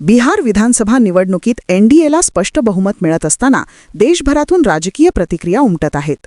बिहार विधानसभा निवडणुकीत एनडीएला स्पष्ट बहुमत मिळत असताना देशभरातून राजकीय प्रतिक्रिया उमटत आहेत.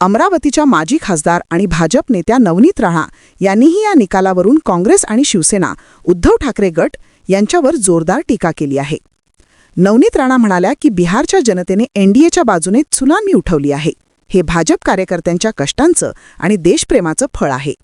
अमरावतीच्या माजी खासदार आणि भाजप नेत्या नवनीत राणा यांनीही या निकालावरून काँग्रेस आणि शिवसेना उद्धव ठाकरे गट यांच्यावर जोरदार टीका केली आहे. नवनीत राणा म्हणाल्या की बिहारच्या जनतेने एनडीएच्या बाजूने त्सुनामी उठवली आहे. हे भाजप कार्यकर्त्यांच्या कष्टांचं आणि देशप्रेमाचं फळ आहे.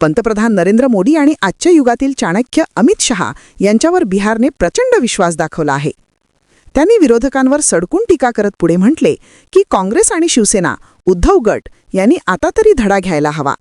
पंतप्रधान नरेंद्र मोदी आणि आजच्या युगातील चाणक्य अमित शहा यांच्यावर बिहारने प्रचंड विश्वास दाखवला आहे. त्यांनी विरोधकांवर सडकून टीका करत पुढे म्हटले की काँग्रेस आणि शिवसेना उद्धव गट यांनी आता तरी धडा घ्यायला हवा.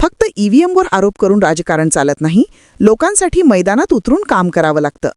फक्त ईव्हीएमवर आरोप करून राजकारण चालत नाही लोकांसाठी मैदानात उतरून काम करावं लागतं.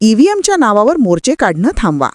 ईव्हीएमच्या नावावर मोर्चे काढणं थांबवा.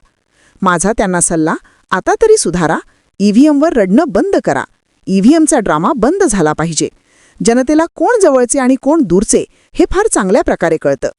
माझा त्यांना सल्ला आता तरी सुधारा ईव्हीएमवर रडणं बंद करा. ईव्हीएमचा ड्रामा बंद झाला पाहिजे. जनतेला कोण जवळचे आणि कोण दूरचे हे फार चांगल्या प्रकारे कळतं.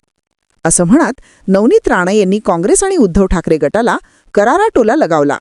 असं म्हणत नवनीत राणे यांनी काँग्रेस आणि उद्धव ठाकरे गटाला करारा टोला लगावला.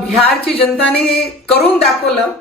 बिहारची जनताने करून दाखवलं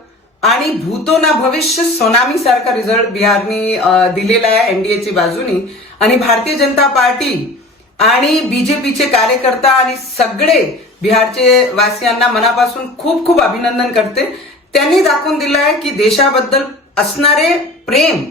आणि भूतो ना भविष्य सोनामी सारखा रिझल्ट बिहारनी दिलेला आहे एनडीएची बाजूनी. आणि भारतीय जनता पार्टी आणि बीजेपीचे कार्यकर्ता आणि सगळे बिहारचे वासियांना मनापासून खूप खूप अभिनंदन करते. त्यांनी दाखवून दिलं आहे की देशाबद्दल असणारे प्रेम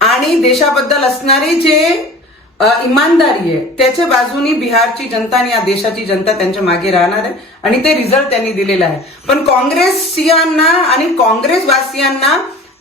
आणि देशाबद्दल असणारे जे इमानदारी आहे त्याच्या बाजूनी बिहारची जनता आणि या देशाची जनता त्यांच्या मागे राहणार आहे आणि ते रिझल्ट त्यांनी दिलेला आहे. पण काँग्रेसियांना आणि काँग्रेसवासियांना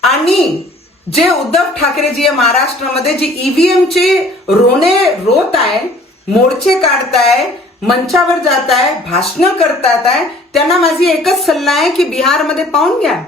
आणि जे उद्धव ठाकरेजी आहे महाराष्ट्रामध्ये जे ईव्हीएमचे रोने रोत आहे मोर्चे काढताय मंचावर जात आहे भाषणं करतात आहे त्यांना माझी एकच सल्ला आहे की बिहारमध्ये पाहून घ्या.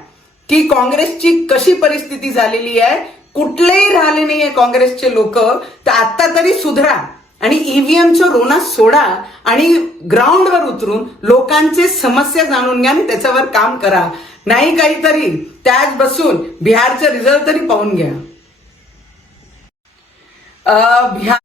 की काँग्रेसची कशी परिस्थिती झालेली आहे? कुठलेही राहिले नाहीये काँग्रेसचे लोक. तर आता तरी सुधरा आणि ईव्हीएमचं रोना सोडा आणि ग्राउंडवर उतरून लोकांचे समस्या जाणून घ्या आणि त्याच्यावर काम करा. नाही काहीतरी त्याच बसून बिहारचे रिझल्ट तरी पाहून घ्या. बिहार